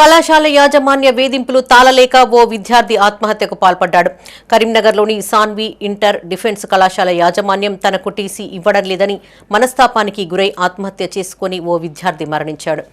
కళాశాల యాజమాన్య వేధింపులు తాళలేక ఓ విద్యార్థి ఆత్మహత్యకు పాల్పడ్డాడు. కరీంనగర్లోని సాన్వి ఇంటర్ డిఫెన్స్ కళాశాల యాజమాన్యం తనకు టీసీ ఇవ్వడం లేదని మనస్తాపానికి గురై ఆత్మహత్య చేసుకుని ఓ విద్యార్థి మరణించాడు.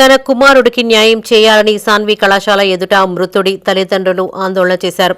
తన కుమారుడికి న్యాయం చేయాలని సాన్వి కళాశాల ఎదుట మృతుడి తల్లిదండ్రులు ఆందోళన చేశారు.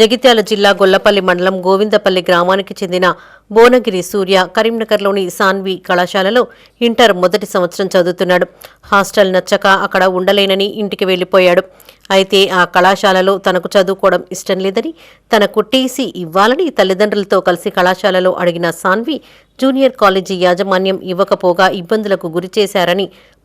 జగిత్యాల జిల్లా గొల్లపల్లి మండలం గోవిందపల్లి గ్రామానికి చెందిన భువనగిరి సూర్య కరీంనగర్లోని సాన్వి కళాశాలలో ఇంటర్ మొదటి సంవత్సరం చదువుతున్నాడు. హాస్టల్ నచ్చక అక్కడ ఉండలేనని ఇంటికి వెళ్ళిపోయాడు అయితే ఆ కళాశాలలో తనకు చదువుకోవడం ఇష్టం లేదని తనకు టీసీ ఇవ్వాలని తల్లిదండ్రులతో కలిసి కళాశాలలో అడిగిన సాన్వి జూనియర్ కాలేజీ యాజమాన్యం ఇవ్వకపోగా ఇబ్బందులకు గురి చేశారని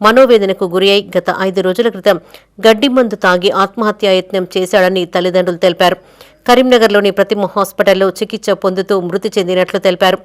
మనోవేదనకు గురి అయి గత ఐదు రోజుల క్రితం గడ్డి మందు తాగి ఆత్మహత్యాయత్నం చేశాడని తల్లిదండ్రులు తెలిపారు. కరీంనగర్లోని ప్రతిమ హాస్పిటల్లో చికిత్స పొందుతూ మృతి చెందినట్లు తెలిపారు.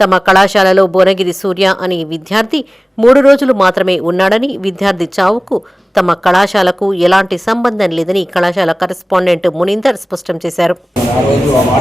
తమ కళాశాలలో భువనగిరి సూర్య అనే విద్యార్థి మూడు రోజులు మాత్రమే ఉన్నాడని విద్యార్థి చావుకు తమ కళాశాలకు ఎలాంటి సంబంధం లేదని కళాశాల కరెస్పాండెంట్ మునీందర్ స్పష్టం చేశారు. ఆ రోజు మా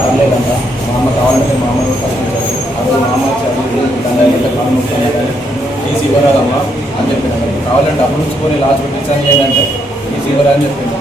టీసీ ఇవ్వరాదమ్మా అని చెప్పినాను కావాలంటే లాస్ట్ లేదంటే టీసీ ఇవ్వరా అని చెప్పింది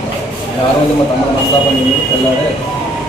ఆ రోజు మా తమ్ముడు మనస్తాపం తెల్లారే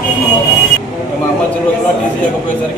మా అమ్మ వచ్చిన రోజున టీసీ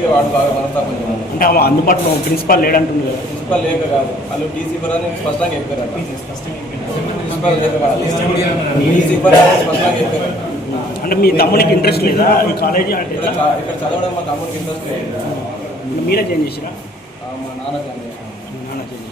వాడు బాగా మనస్తాపం అంటే ఆమె అందుబాటులో ప్రిన్సిపాల్ లేడంటుంది కదా. ప్రిన్సిపల్ లేక కాదు. వాళ్ళు టీసీ ఇవ్వరని స్పష్టంగా చెప్పారట. ప్రిన్సిపల్ లేక కాదు. టీసీ ఇవ్వరని స్పష్టంగా చెప్పారు అంటే మీ తమ్మునికి ఇంట్రెస్ట్ లేదా? ఈ కాలేజీ అంటే ఇక్కడ చ- ఇక్కడ చదవడం మా తమ్ముడికి ఇంట్రెస్ట్ లేదు. మీరే చేంజ్ చేసిరా? ఆ, మా నాన్న జనరేషన్ మీ నాన్న చేంజ్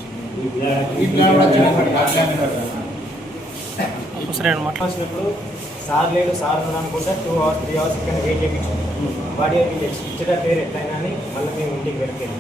చేసి సరే అనమాట వచ్చినప్పుడు సార్ లేడు సార్ అనుకుంటే టూ అవర్స్ త్రీ అవర్స్ ఇక్కడ వెయిట్ చేయించాం వాడి వీళ్ళు ఇచ్చేట పేరు ఎట్లయినా అని మళ్ళీ మేము ఇంటికి వెళ్ళిపోయాం.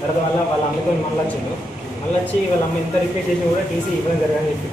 తర్వాత వల్ల వాళ్ళ అమ్మతో మళ్ళీ వచ్చిండు. మళ్ళీ వచ్చి వాళ్ళ అమ్మ ఎంత రిపేర్ చేసి కూడా టీసీ ఇవ్వడం జరగని చెప్పి.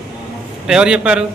ఎవరు చెప్పారు?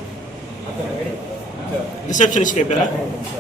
రిసెప్షనిస్ట్ చెప్పారా?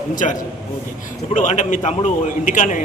In charge. ఓకే. ఇప్పుడు అంటే మీ తమ్ముడు ఇంటికానే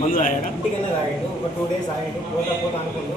మందు తాగాడా? ఇంటికన్నా తాగాడు. ఒక టూ డేస్ ఆగాడు పోతా పోతా అనుకుంటూ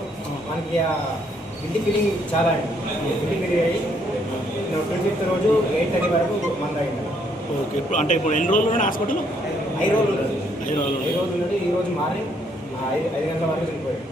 మనకి ఆ ఇంటి ఫీలింగ్ చాలా ఇంటి ఫీలింగ్ అయ్యి ట్వంటీ ఫిఫ్త్ రోజు ఎయిట్ థర్టీ వరకు మంది ఓకే ఇప్పుడు అంటే ఇప్పుడు ఎన్ని రోజులు ఉన్నాయి హాస్పిటల్ ఐదు రోజులు ఐదు రోజులు ఐదు రోజులు ఈ రోజు మార్నింగ్ ఐదు ఐదు గంటల వరకు చనిపోయాడు